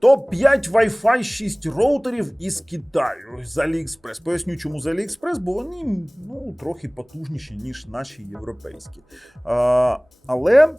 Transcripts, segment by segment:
Топ-5 Wi-Fi 6 роутерів із Китаю з AliExpress. Поясню, чому з AliExpress, бо вони ну, трохи потужніші, ніж наші європейські. А, але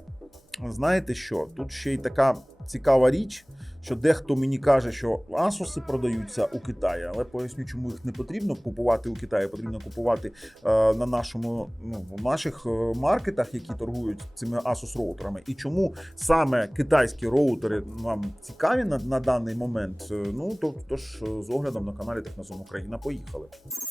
знаєте що? Тут ще й така цікава річ, що дехто мені каже, що Asus продаються у Китаї, але поясню, чому їх не потрібно купувати у Китаї, потрібно купувати е, на нашому ну, в наших е, маркетах, які торгують цими Asus роутерами, і чому саме китайські роутери нам цікаві на, на даний момент. Е, Ну то тож е, з оглядом на каналі Технозон Україна поїхали.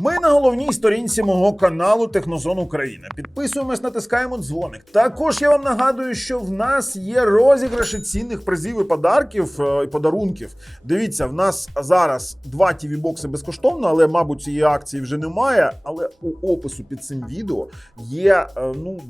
Ми на головній сторінці мого каналу Технозон Україна. Підписуємось, натискаємо дзвоник. Також я вам нагадую, що в нас є розіграші цінних призів і подарків е, і подарунків. Дивіться, в нас зараз два тіві бокси безкоштовно, але мабуть цієї акції вже немає. Але у опису під цим відео є е, ну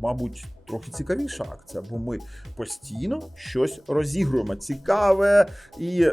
мабуть трохи цікавіша акція, бо ми постійно щось розігруємо цікаве і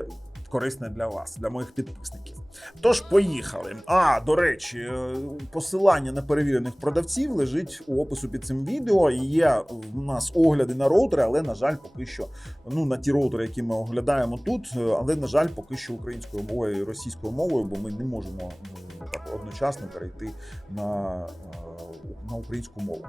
корисне для вас, для моїх підписників. Тож поїхали. А до речі, е, посилання на перевірених продавців лежить у опису під цим відео. Є в нас огляди на роутери, але на жаль, поки що ну на ті роутери, які ми оглядаємо тут, е, але на жаль, поки що українською мовою і російською мовою, бо ми не можемо ну, так одночасно перейти на, е, на українську мову.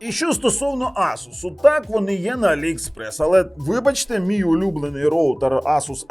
І що стосовно Asus, так вони є на AliExpress, але вибачте, мій улюблений роутер Asus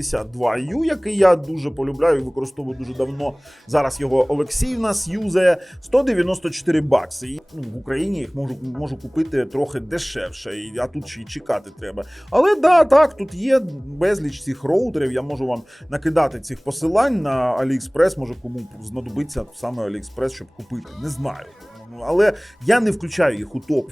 AX82U, який я дуже полюбляю і використовую дуже давно. Зараз його Олексій в нас юзає 194 бакси. І, ну, в Україні їх можу, можу купити трохи дешевше, а тут ще й чекати треба. Але да, так, тут є безліч цих роутерів. Я можу вам накидати цих посилань на AliExpress, може кому знадобиться саме AliExpress, щоб купити. Не знаю. Ну, Але я не включаю їх у топ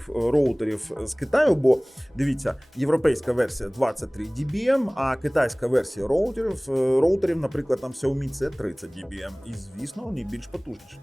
е, роутерів з Китаю, бо дивіться, європейська версія 23 dBm, а китайська версія роутерів, е, роутерів, наприклад, там Xiaomi це 30 dBm. І звісно, вони більш потужніші.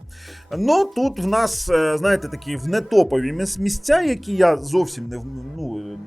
Ну тут в нас, е, знаєте, такі внетопові міс- місця, які я зовсім не в- ну,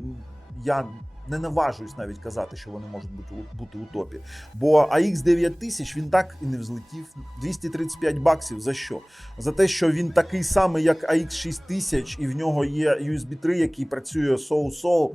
я. Не наважуюсь навіть казати, що вони можуть бути бути у топі. Бо AX 9000 він так і не взлетів. 235 баксів за що? За те, що він такий самий, як AX 6000, і в нього є USB 3, який працює соу-соу.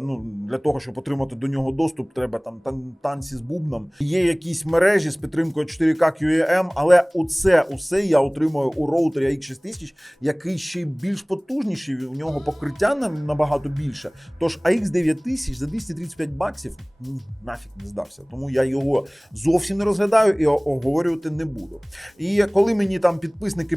Ну, для того, щоб отримати до нього доступ, треба там тан- танці з бубном. Є якісь мережі з підтримкою 4К QEM, але усе, усе я отримую у роутері AX 6000, який ще більш потужніший. У нього покриття набагато більше. Тож AX 9000 за 235 баксів ні, нафіг не здався. Тому я його зовсім не розглядаю і оговорювати не буду. І коли мені там підписники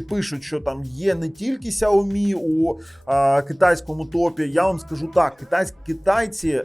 пишуть, що там є не тільки Xiaomi у а, китайському топі, я вам скажу так: китайські китайці е,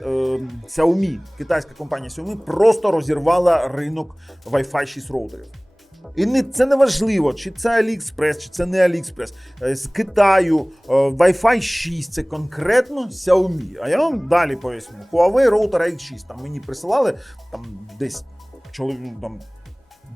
Xiaomi, китайська компанія Xiaomi просто розірвала ринок Wi-Fi 6 роутерів. І не це не важливо, чи це AliExpress, чи це не AliExpress. Е, З Китаю е, Wi-Fi 6 це конкретно Xiaomi. А я вам далі поясню. Huawei Router X6. Там мені присилали там десь чоловік ну, там.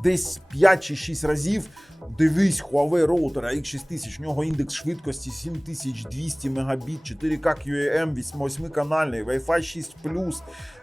Десь 5 чи 6 разів. Дивись Huawei роутер X6000, у нього індекс швидкості 7200 мегабіт, 4К QAM, 8-канальний, Wi-Fi 6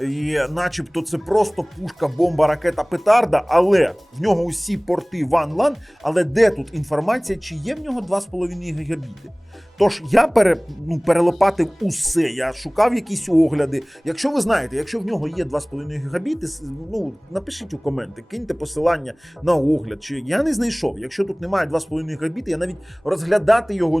і начебто це просто пушка, бомба, ракета, петарда, але в нього усі порти One LAN, але де тут інформація, чи є в нього 2,5 гігабіти? Тож я пере, ну, перелопатив усе. Я шукав якісь огляди. Якщо ви знаєте, якщо в нього є 2,5 гігабіти, ну напишіть у коменти, киньте посилання на огляд. Чи я не знайшов. Якщо тут немає 2,5 гігабіти, я навіть розглядати його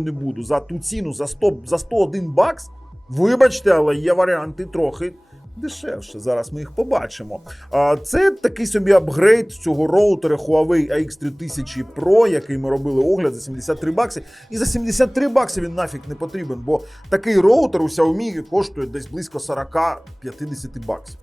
не буду за ту ціну за 100, за 101 бакс. Вибачте, але є варіанти трохи. Дешевше, зараз ми їх побачимо. А це такий собі апгрейд цього роутера Huawei AX3000 Pro, який ми робили огляд за 73 бакси. І за 73 бакси він нафіг не потрібен, бо такий роутер у Xiaomi коштує десь близько 40-50 баксів.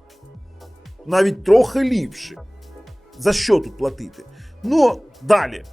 Навіть трохи ліпше. За що тут платити? Ну, далі.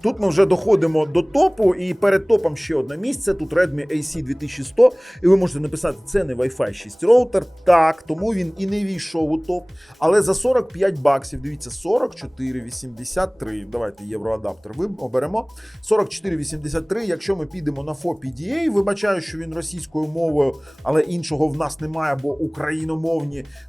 Тут ми вже доходимо до топу, і перед топом ще одне місце. Тут Redmi AC 2100. І ви можете написати, це не Wi-Fi 6 роутер. Так, тому він і не війшов у топ. Але за 45 баксів, дивіться, 44,83. Давайте євроадаптер оберемо. 44,83. Якщо ми підемо на FOPDA, вибачаю, що він російською мовою, але іншого в нас немає, бо україномовні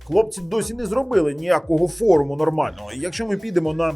хлопці досі не зробили ніякого форуму нормального. І якщо ми підемо на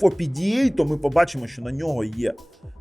FOPDA, то ми побачимо, що на нього є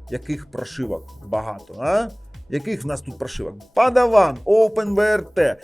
яких прошивок багато. А? Яких в нас тут прошивок? Padawan, OpenVRT,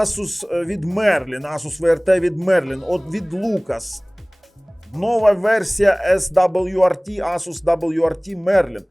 Asus від Merlin, Asus VRT від Merlin, от від Lucas. Нова версія SWRT, Asus WRT Merlin.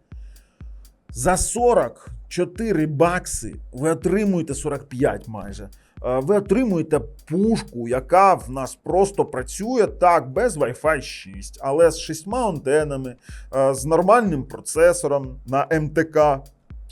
За 44 бакси ви отримуєте 45 майже. Е, Ви отримуєте пушку, яка в нас просто працює так, без Wi-Fi 6, але з шістьма антенами, е, з нормальним процесором на МТК.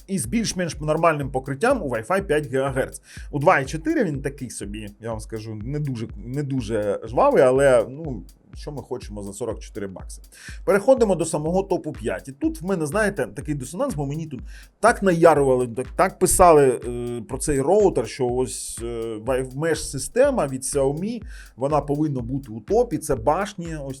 І з більш-менш нормальним покриттям у Wi-Fi 5 ГГц. У 2.4 він такий собі, я вам скажу, не дуже, не дуже жвавий, але ну, що ми хочемо за 44 бакси. Переходимо до самого топу 5. І тут в мене, знаєте, такий дисонанс, бо мені тут так наярували, так, так писали е, про цей роутер, що ось е, система від Xiaomi, вона повинна бути у топі. Це башні, ось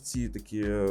ці такі е,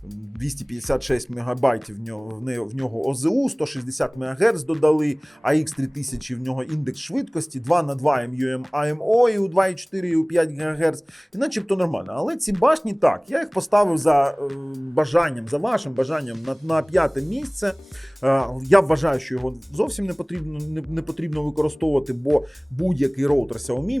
256 мегабайтів в нього, в нього, в нього ОЗУ, 160 МГц додали, AX 3000 в нього індекс швидкості, 2 на 2 MUM AMO і у 2,4 і у 5 ГГц. І начебто нормально. Але ці башні так, я їх поставив за е, бажанням, за вашим бажанням на, на п'яте місце. Е, я вважаю, що його зовсім не потрібно, не, не потрібно використовувати, бо будь-який роутер Xiaomi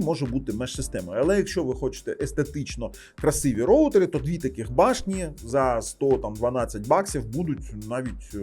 може бути меш-системою. Але якщо ви хочете естетично красиві роутери, то дві таких башні за 112 баксів будуть навіть е,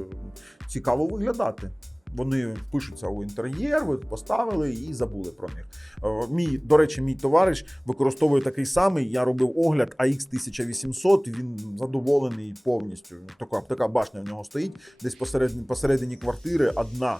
цікаво виглядати. Вони пишуться у інтер'єр, ви поставили і забули про них. Е, Мій, до речі, мій товариш використовує такий самий. Я робив огляд AX 1800, і він задоволений повністю. Така, така башня в нього стоїть десь посередині, посередині квартири одна.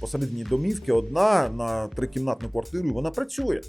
Посередині домівки одна на трикімнатну квартиру, вона працює.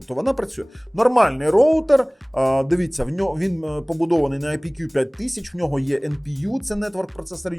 Тобто вона працює. Нормальний роутер. Дивіться, в нього він е, побудований на IPQ 5000, в нього є NPU, це Network Processor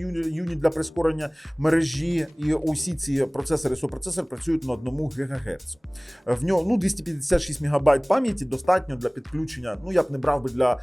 Unit для прискорення мережі. І усі ці процесори супроцесори працюють на 1 ГГц. В нього ну, 256 МБ пам'яті достатньо для підключення. Ну, я б не брав би для е,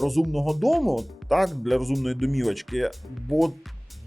розумного дому, так, для розумної домівочки, бо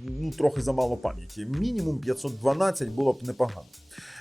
ну, трохи замало пам'яті. Мінімум 512 було б непогано.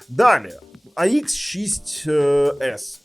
Далі, AX6S.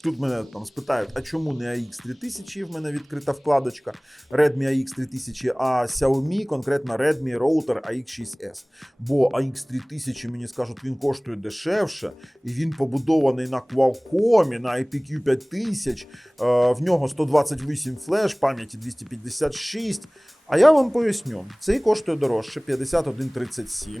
Тут мене там спитають, а чому не AX 3000? В мене відкрита вкладочка Redmi AX 3000, а Xiaomi, конкретно Redmi Router AX6S. Бо AX 3000, мені скажуть, він коштує дешевше, і він побудований на Qualcomm, на IPQ 5000. Е, В нього 128 флеш, пам'яті 256. А я вам поясню, цей коштує дорожче 51,37,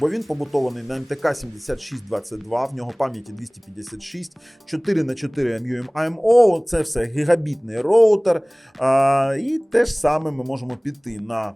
бо він побутований на МТК 7622, в нього пам'яті 256, 4 на 4 MUM AMO, це все гігабітний роутер. А, і те ж саме ми можемо піти на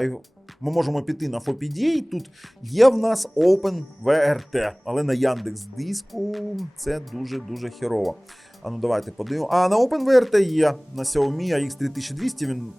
е, ми можемо піти на FOPDA. Тут є в нас OpenVRT, але на Яндекс Диску це дуже дуже херово. А ну давайте подивимо. А на OpenVRT є на Xiaomi AX3200. Він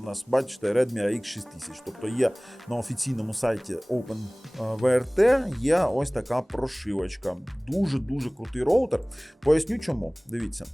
у нас, бачите, Redmi AX6000. Тобто є на офіційному сайті OpenVRT є ось така прошивочка. Дуже дуже крутий роутер. Поясню чому. Дивіться.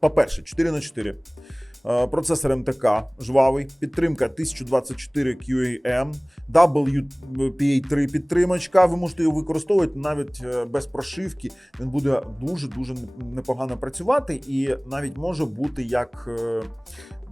По-перше, 4 на 4 Е, Процесор МТК жвавий, підтримка 1024 QAM, WPA3 підтримочка. Ви можете його використовувати навіть е, без прошивки. Він буде дуже дуже непогано працювати і навіть може бути як е,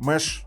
меш.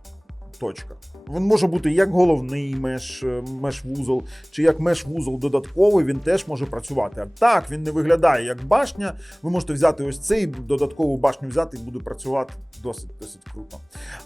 Точка. Він може бути як головний меш, е, меш-вузол, чи як меш-вузол додатковий, він теж може працювати. А так, він не виглядає як башня. Ви можете взяти ось цей додаткову башню взяти і буде працювати досить досить круто.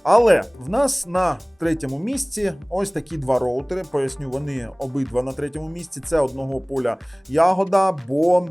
Але в нас на третьому місці ось такі два роутери. Поясню, вони обидва на третьому місці. Це одного поля ягода, бо.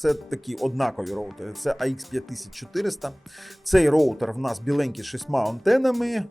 Це такі однакові роутери. Це AX5400. Цей роутер в нас біленький з шістьма антенами. Е,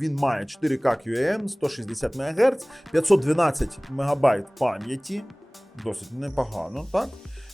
Він має 4К QAM, 160 МГц, 512 МБ пам'яті. Досить непогано, так?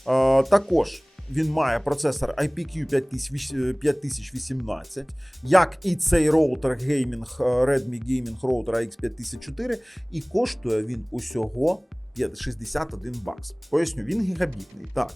Е, Також він має процесор IPQ 5018, як і цей роутер геймінг е, Redmi Gaming Router AX5004, і коштує він усього 5 61 бакс. Поясню, він гігабітний. Так,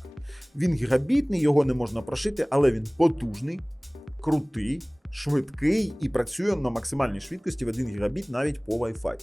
він гігабітний, його не можна прошити, але він потужний, крутий, швидкий і працює на максимальній швидкості в 1 гігабіт навіть по Wi-Fi.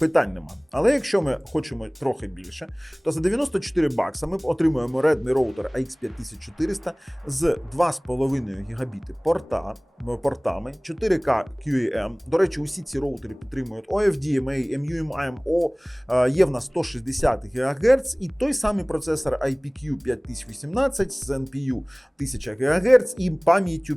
Питань нема. Але якщо ми хочемо трохи більше, то за 94 бакса ми отримуємо Redmi роутер AX5400 з 2,5 гігабіти порта, портами, 4К QEM. До речі, усі ці роутери підтримують OFDMA, MUMIMO, е, є в нас 160 ГГц і той самий процесор IPQ 5018 з NPU 1000 ГГц і пам'яттю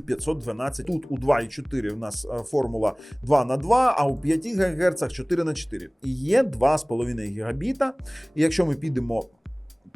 512. Тут у 2.4 в нас е, формула 2 на 2, а у 5 ГГц 4 на 4. І є 2,5 гігабіта. І якщо ми підемо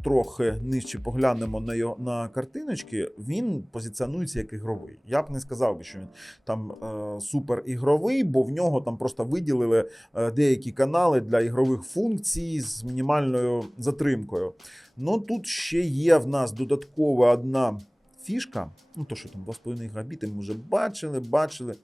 трохи нижче поглянемо на його на картиночки, він позиціонується як ігровий. Я б не сказав би, що він там е, супер ігровий, бо в нього там просто виділили е, деякі канали для ігрових функцій з мінімальною затримкою. Ну тут ще є в нас додаткова одна фішка. Ну то, що там 2,5 гігабіти, ми вже бачили, бачили.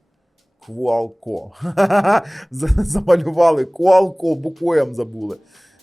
Квалко. Замалювали Квалко, буквоєм забули.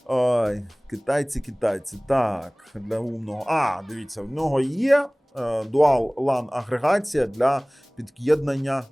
Ой, китайці, китайці. Так, для умного. А, дивіться, в нього є е, Dual LAN агрегація для під'єднання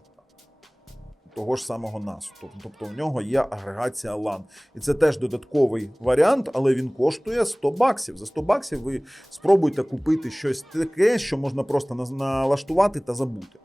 того ж самого. Тобто, тобто в нього є агрегація LAN. І це теж додатковий варіант, але він коштує 100 баксів. За 100 баксів ви спробуйте купити щось таке, що можна просто налаштувати та забути.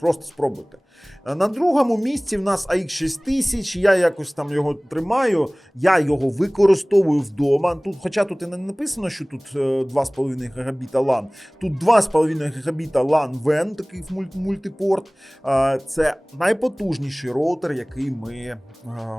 Просто спробуйте. Е, На другому місці в нас AX6000. Я якось там його тримаю. Я його використовую вдома. Тут, хоча тут і не написано, що тут е, 2,5 гігабіта LAN. Тут 2,5 гігабіта LAN WAN, такий муль- мультипорт. Е, Це найпотужніший роутер, який ми е,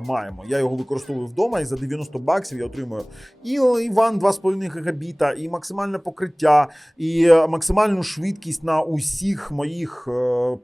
маємо. Я його використовую вдома, і за 90 баксів я отримую і WAN 2,5 гігабіта, і максимальне покриття, і е, максимальну швидкість на усіх моїх е,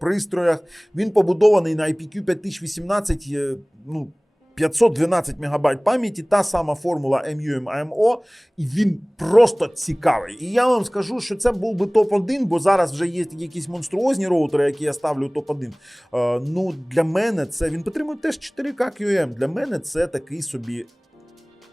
пристроях. Він побудований на IPQ 5018, е, ну. 512 МБ пам'яті, та сама формула MUMIMO, і він просто цікавий. І я вам скажу, що це був би топ-1, бо зараз вже є якісь монструозні роутери, які я ставлю топ-1. Е, ну, для мене це він підтримує теж 4К QM. Для мене це такий собі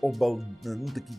обал... ну, такий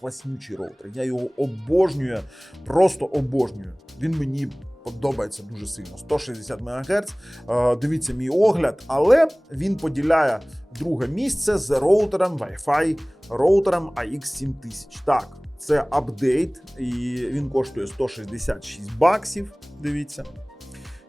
класнючий роутер. Я його обожнюю, просто обожнюю. Він мені подобається дуже сильно. 160 МГц. Е, Дивіться мій огляд, але він поділяє друге місце з роутером Wi-Fi, роутером AX7000. Так, це апдейт, і він коштує 166 баксів. Дивіться.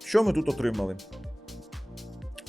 Що ми тут отримали?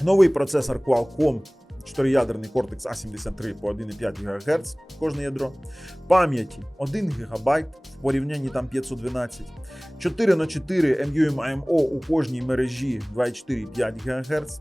Новий процесор Qualcomm 4-ядерний Cortex A73 по 1,5 ГГц кожне ядро. Пам'яті 1 ГБ в порівнянні там 512. 4 на 4 MUMIMO у кожній мережі 2,4-5 ГГц.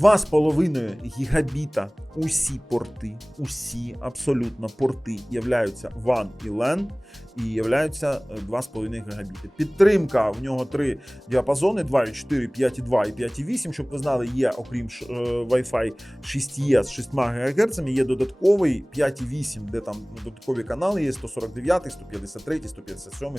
2,5 гігабіта усі порти, усі абсолютно порти являються WAN і LAN і являються е, 2,5 гігабіти. Підтримка в нього три діапазони: 2,4, 5,2 і 5,8. Щоб ви знали, є окрім е, Wi-Fi 6E з 6 ГГц, є додатковий 5,8, де там додаткові канали є 149, 153, 157,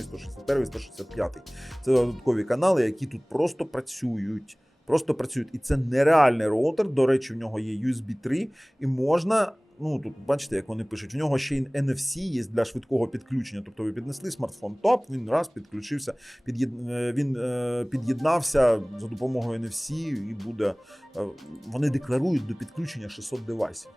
161, 165. Це додаткові канали, які тут просто працюють. Просто працюють. І це нереальний роутер. До речі, в нього є USB 3, і можна. Ну тут бачите, як вони пишуть. У нього ще й NFC є для швидкого підключення. Тобто ви піднесли смартфон топ, він раз підключився, під'єд... е, він е, під'єднався за допомогою NFC і буде. е, Вони декларують до підключення 600 девайсів.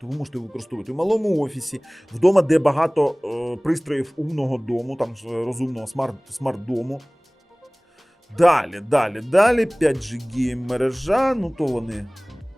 То ви можете використовувати в малому офісі, вдома, де багато е, пристроїв умного дому, там розумного смарт, смарт-дому. Далі, далі, далі. 5G мережа. Ну то вони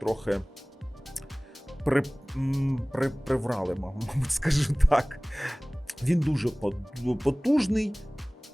трохи при, при, приврали, мабуть, скажу так. Він дуже потужний.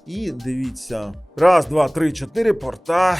І дивіться, раз, два, три, чотири порта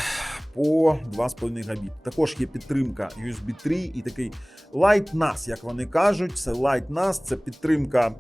по 2,5 габіт. Також є підтримка USB 3 і такий Light NAS, як вони кажуть. Це Light NAS, це підтримка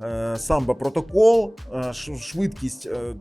е, Samba протокол, е, швидкість, е,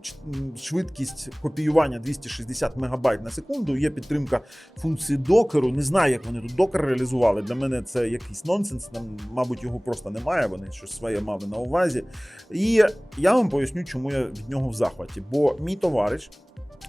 швидкість копіювання 260 МБ на секунду. Є підтримка функції докеру. Не знаю, як вони тут докер реалізували. Для мене це якийсь нонсенс. Там, мабуть, його просто немає. Вони щось своє мали на увазі. І я вам поясню, чому я від нього в захваті. Бо мій товариш.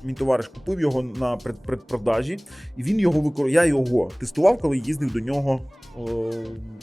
Мій товариш купив його на пред- предпродажі, і він його викор... Я його тестував, коли їздив до нього е,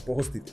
погостити.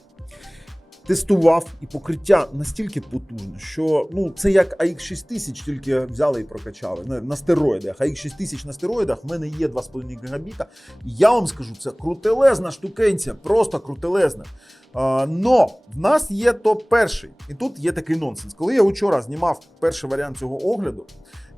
Тестував, і покриття настільки потужне, що ну це як AX6000, тільки взяли і прокачали на, на стероїдах. AX6000 на стероїдах в мене є 2,5 гігабіта. Я вам скажу, це крутелезна штукенця, просто крутелезна. Но в нас є топ перший, і тут є такий нонсенс. Коли я вчора знімав перший варіант цього огляду,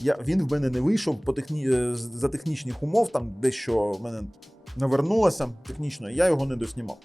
я, він в мене не вийшов по техні, е, за технічних умов, там дещо в мене навернулося технічно, я його не доснімав.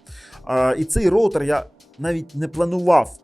А, і цей роутер я навіть не планував,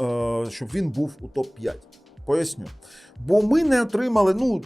е, щоб він був у топ-5. Поясню. Бо ми не отримали, ну.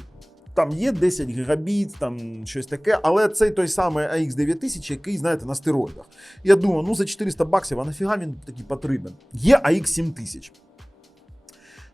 Там є 10 гігабіт, там щось таке, але цей той самий AX9000, який, знаєте, на стероїдах. Я думаю, ну за 400 баксів, а нафіга він такий потрібен? Є AX7000.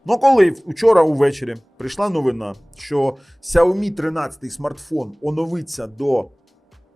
Ну, коли вчора увечері прийшла новина, що Xiaomi 13 смартфон оновиться до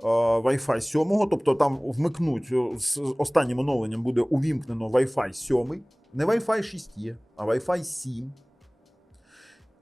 Wi-Fi 7, тобто там вмикнуть з останнім оновленням буде увімкнено Wi-Fi 7, не Wi-Fi 6 є, а Wi-Fi 7.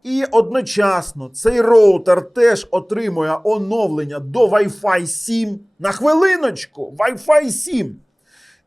І одночасно цей роутер теж отримує оновлення до Wi-Fi 7 на хвилиночку. Wi-Fi 7.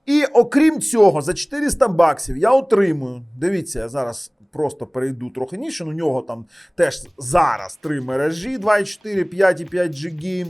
І окрім цього, за 400 баксів я отримую. Дивіться, я зараз просто перейду трохи ніше. У нього там теж зараз три мережі: 2,4, 5 і 5 GB.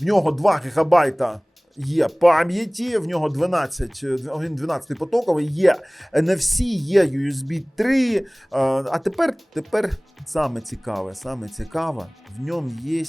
В нього 2 гігабайта є пам'яті, в нього 12, е, він 12 потоковий, є NFC, є USB 3. е, А тепер, тепер саме цікаве, саме цікаве, в ньому є,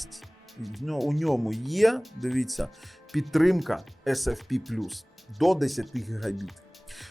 у ньому є, дивіться, підтримка SFP+, до 10 гігабіт.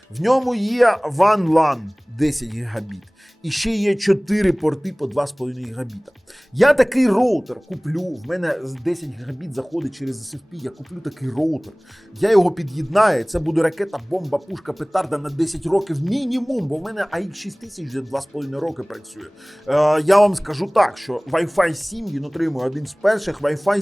В ньому є WAN LAN 10 гігабіт. І ще є 4 порти по 2,5 гігабіта. Я такий роутер куплю. В мене 10 гігабіт заходить через SFP. Я куплю такий роутер. Я його під'єднаю. Це буде ракета, бомба, пушка, петарда на 10 років мінімум, бо в мене AX6000 вже 2,5 роки працює. Е, я вам скажу так, що Wi-Fi 7 він отримує один з перших Wi-Fi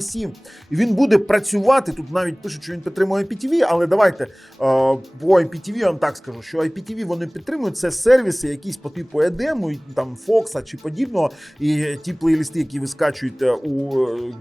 7. І він буде працювати. Тут навіть пишуть, що він підтримує IPTV, але давайте е, по IPTV вам так скажу, що IPTV вони підтримують це сервіси, якісь по типу Едему, там Фокса чи подібного. І ті плейлисти, які ви скачуєте у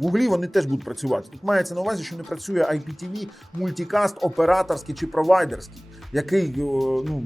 Гуглі, вони теж будуть працювати. Тут мається на увазі, що не працює IPTV, мультикаст, операторський чи провайдерський, який, е, ну,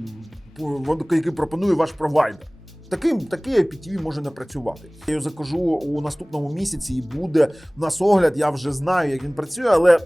який пропонує ваш провайдер. Таким такий IPTV може не працювати. Я його закажу у наступному місяці, і буде у нас огляд. Я вже знаю, як він працює, але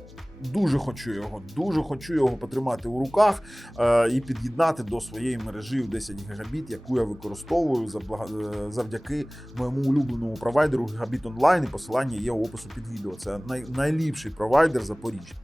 дуже хочу його, дуже хочу його потримати у руках е, і під'єднати до своєї мережі в 10 гігабіт, яку я використовую е, завдяки моєму улюбленому провайдеру Гігабіт Онлайн. І посилання є у опису під відео. Це най- найліпший провайдер Запоріжжя.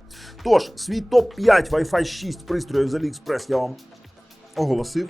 Тож, свій топ 5 Wi-Fi 6 пристроїв з AliExpress я вам оголосив.